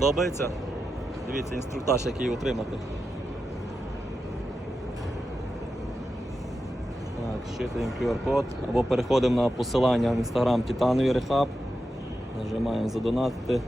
Подобається? Дивіться, інструктаж, який отримати. Так, щитуємо QR-код або переходимо на посилання в інстаграм Титанові Рехаб. Нажимаємо задонатити.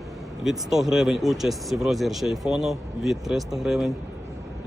Від 100 гривень участь в розіграші айфону, від 300 гривень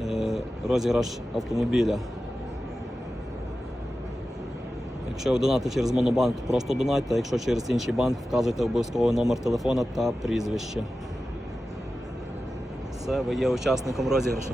е, розіграш автомобіля. Якщо ви донатите через Монобанк, просто донатьте, а якщо через інший банк, вказуйте обов'язково номер телефона та прізвище. Все, ви є учасником розіграшу.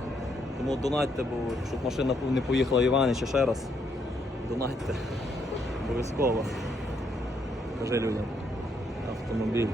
Тому донатьте, бо щоб машина не поїхала в Іванича ще раз. Донатьте. Обов'язково. Кажи людям. Автомобіль.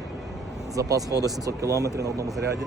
Запас ходу 700 км на одному заряді.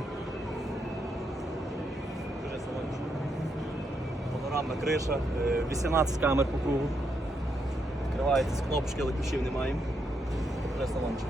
Панорамна криша, е, 18 камер по кругу. Відкривається з кнопочки, але ключів маємо. Кажи, салончик.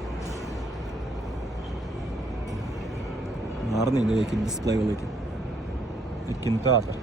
Гарний, деякий який дисплей великий. Як кінотеатр.